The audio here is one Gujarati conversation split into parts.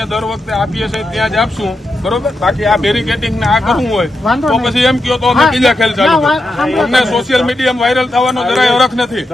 જે દર વખતે આપીએ છીએ ત્યાં જ આપશું. બરોબર? બાકી આ બેરિકેટિંગ ને આ કરવું હોય. તો પછી એમ કયો તો અમે બીજા ખેલ ચાલુ અમને તમે. સોશિયલ મીડિયા વાયરલ થવાનો જરાય હરખ નથી.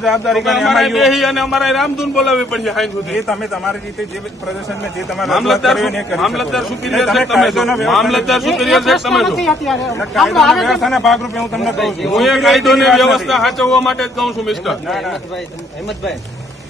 જવાબદારી અમારે રામધૂન બોલાવવી પડશે તમે તમારી રીતે જે પ્રદર્શન જે તમારે મામલતદાર મામલતદાર સુપિરિયર છે. તમે છો. મામલતદાર એ- એ સુપિરિયર છે? તમે છો નથી અત્યારે આપણો કાયદોના આવેદન વ્યવસ્થાના ભાગરૂપે હું તમને કહું છું. હું એ કાયદોની વ્યવસ્થા સાચવવા માટે જ કહું છું મિસ્ટર હેમંતભાઈ હેમંતભાઈ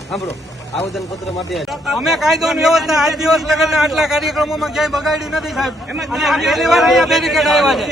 સાંભળો. આવેદન પત્ર માટે અમે કાયદો વ્યવસ્થા આજ દિવસ લગન આટલા કાર્યક્રમોમાં ક્યાંય બગાડી નથી સાહેબ. અને પહેલી વાર અહીંયા બેરિકેડ આવ્યા છે.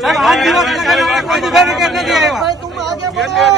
સાહેબ આજ દિવસ લગન કોઈ બેરિકેડ નથી આવ્યા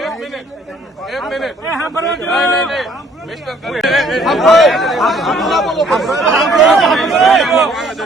એક મિનિટ એક મિનિટ.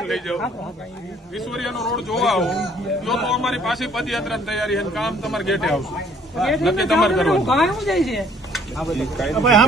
લઈ જાઓ ઈશ્વરિયાનો રોડ જોવા આવો જો તો અમારી પાસે પદયાત્રા તૈયારી અને કામ તમારે ગેટે આવશે. નક્કી તમારે કરવાનું.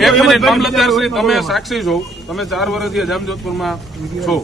એક મિનિટ મામલતદાર શ્રી તમે સાક્ષી છો. તમે ચાર વર્ષથી જામજોધપુરમાં છો.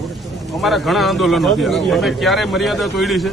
અમારા ઘણા આંદોલનો થયા. અમે ક્યારે મર્યાદા તોડી છે.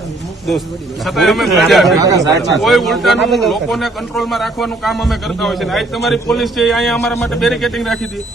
છતાંય અમે કોઈ ઉલટાનું લોકોને કંટ્રોલમાં રાખવાનું કામ અમે કરતા હોય છે. આજ તમારી પોલીસ છે અહીંયા અમારા માટે બેરિકેટિંગ રાખી હતી.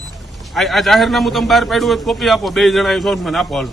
આ આ જાહેરનામું તમે બહાર પાડ્યું હોય કોપી આપો. બે જણા છો મને આપો હાલો.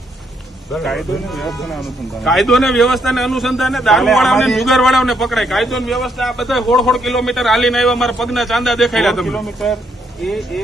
કાયદોની વ્યવસ્થાના અનુસંધાને. કાયદો ને વ્યવસ્થા ને અનુસંધાને દારૂવાળાઓને જુગારવાળાઓને પકડાય. કાયદો ને વ્યવસ્થા આ બધા હોળ હોળ કિલોમીટર હાલીને આવ્યા. મારા પગના ચાંદા દેખાયેલા તમને. કિલોમીટર એ એ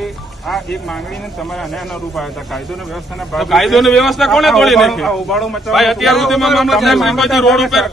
આ એક માંગણીને તમારે અને અનુરૂપ આવ્યા હતા. કાયદો અને વ્યવસ્થાના ભાગ કાયદો ને વ્યવસ્થા કોને તોડી નાખી? ઉભાડો ભાઈ અત્યાર સુધીમાં શ્રી પછી રોડ ઉપર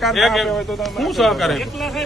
શું સહકાર એમ?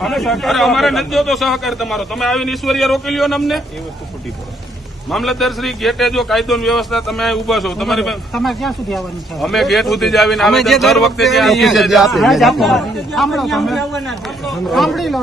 અમે સરકાર અમારે નથી જોતો સહકાર તમારો. તમે આવીને ઈશ્વરીય રોકી લ્યો ને અમને. એ વસ્તુ ખોટી પડે. મામલતદાર શ્રી ગેટે જો કાયદો વ્યવસ્થા તમે ઊભા છો તમારી તમે ક્યાં સુધી આવવાની છે? અમે ગેટ સુધી જ આવીને અમે જે દર વખતે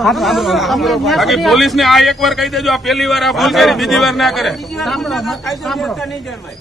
બાકી પોલીસ ને આ એક વાર કહી દેજો આ પહેલી વાર આ ભૂલ કરી બીજી વાર ના કરે. સાંભળો.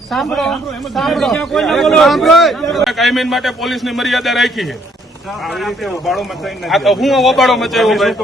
સાંભળો. સાંભળો. સાંભળો. કાયમીન માટે પોલીસની મર્યાદા રાખી છે. હું ઓબાડો મચાવ્યો ભાઈ?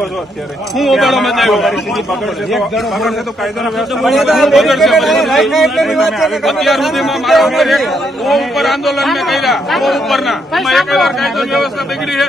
હું ઓબાડો મચાવ્યો. અત્યાર સુધીમાં મારા ઉપર એક ઉપર આંદોલન મેં કર્યા. ઉપરના. એમાં એક વાર કાયદો વ્યવસ્થા બગડી છે.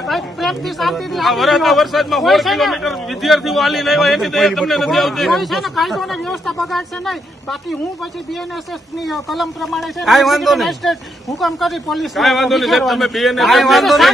આ વરસના વરસાદમાં સોળ કિલોમીટર વિદ્યાર્થીઓ હાલી લાવ્યા. એની દયા તમને નથી આવતી. કાયદો ને? વ્યવસ્થા બગાડશે નહીં. બાકી હું પછી બીએનએસએસની કલમ પ્રમાણે છે. મેજિસ્ટ્રેટ હુકમ કરી પોલીસ કાંઈ વાંધો નહીં. સાહેબ તમે BNSS કાંઈ વાંધો નહીં.